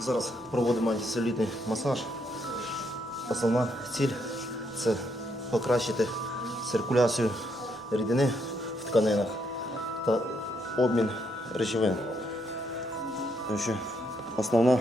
Зараз проводимо антицелюлітний масаж. Основна ціль це покращити циркуляцію рідини в тканинах та обмін речовин. Тому що основна,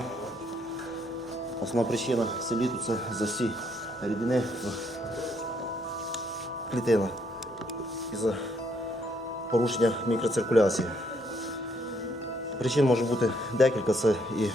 основна причина целіту це засій рідини в клітинах із-за порушення мікроциркуляції. Причин може бути декілька, це і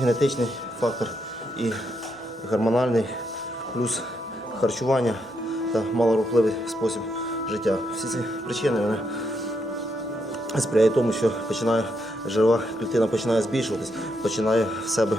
генетичний фактор, і гормональний, плюс харчування та малорухливий спосіб життя. Всі ці причини вони сприяють тому, що починає жирова клітина починає збільшуватись, починає в себе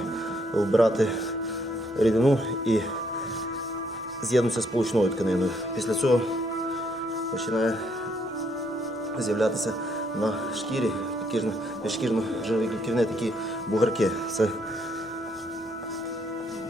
вбирати рідину і з'єднується з получною тканиною. Після цього починає з'являтися на шкірі підшкірно-жирові клітини такі бугарки. Це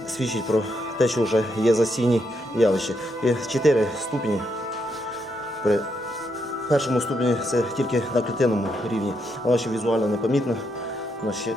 свідчить про те, що вже є засійні явища. Є чотири ступені. При першому ступені це тільки на клітинному рівні. Воно ще візуально непомітно. Воно ще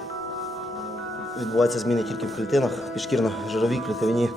відбуваються зміни тільки в клітинах, в підшкірно-жировій клітині.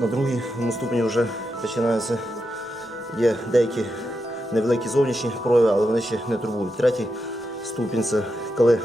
На другому ступені вже починаються є деякі невеликі зовнішні прояви, але вони ще не турбують. Третій ступінь це коли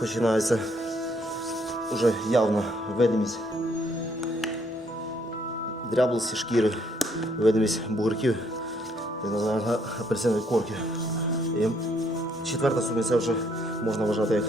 починається вже явна видимість дряблості шкіри, видимість бугорків, так називаємо апельсинової корки. І четверта ступінь це вже можна вважати як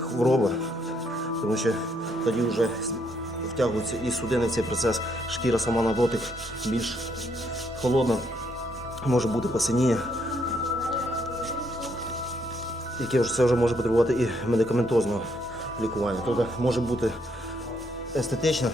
хвороба, тому що тоді вже втягується і судини в цей процес, шкіра сама на дотик більш холодна, може бути посиніння, яке вже це вже може потребувати і медикаментозного лікування. Тобто може бути естетична,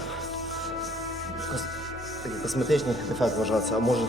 кос- косметичний ефект вважатися, а може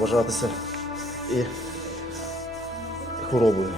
вважатися і хворобою.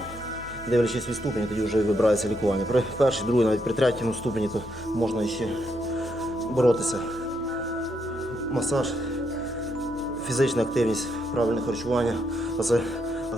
Дивлячись від ступені, тоді вже вибирається лікування. При першій, другій, навіть при третьому ступені то можна ще боротися. Масаж, фізична активність, правильне харчування. Це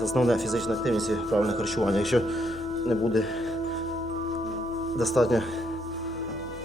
основне фізична активність і правильне харчування. Якщо не буде достатньо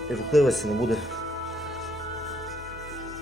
рухливості, не буде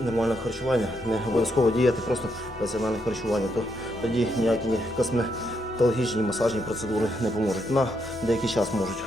нормального харчування, не обов'язково діяти, просто раціональне харчування, то тоді ніякі ні косметологічні, масажні процедури не поможуть. На деякий час можуть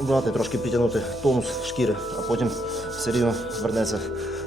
брати, трошки підтягнути тонус шкіри, а потім все рівно вернеться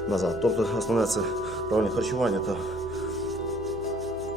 назад. Тобто основне це правильне харчування та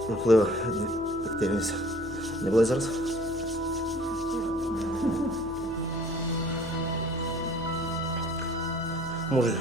рухлива активність. Не були зараз? Можуть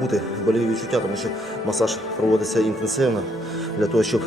бути боліві відчуття, тому що масаж проводиться інтенсивно для того, щоб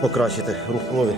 покращити рух крові,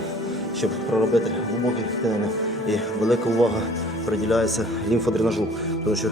щоб проробити глибокі тканини. І велика увага приділяється лімфодренажу, тому що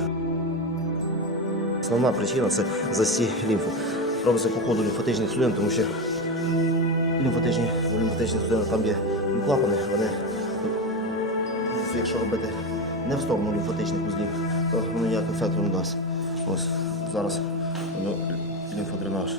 основна причина це засій лімфи. Робиться по ходу лімфатичних судин, тому що лімфатичні, у лімфатичних судинах там є клапани, вони якщо робити не в сторону лімфатичних узлів, то воно ніякого ефекту не дасть. Ось зараз воно лімфодренаж.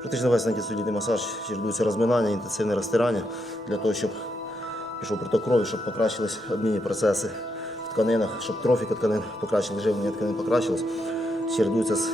Практично весь антисолідний масаж чередується розминання, інтенсивне розтирання для того, щоб пішов приток крові, щоб покращились обмінні процеси тканинах, щоб трофіка тканин покращилась, живлення тканин покращилось. Чередується з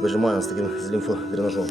вижиманням з таким з лімфодренажом.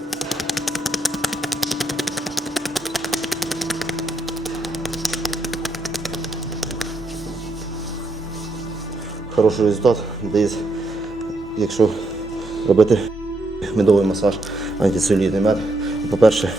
Хороший результат дає, якщо робити медовий масаж, антицелюлітний мед. По-перше,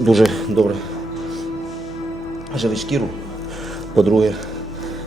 дуже добре живить шкіру. По-друге,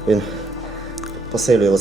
він посилює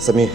самі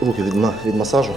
руки від, від масажу,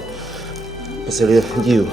посилює дію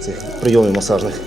цих прийомів масажних.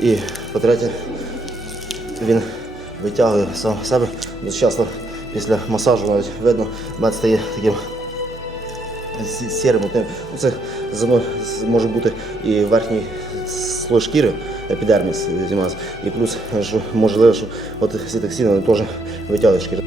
І по-третє, він витягує сам себе. Дуже часто після масажу навіть видно, мед стає таким сірим. Ну, Це може бути і верхній слой шкіри, епідерміс знімається, і плюс що можливо, що от ці токсини теж витягують шкіру.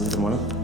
嗯怎么了？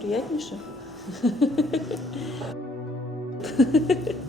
Приємніше.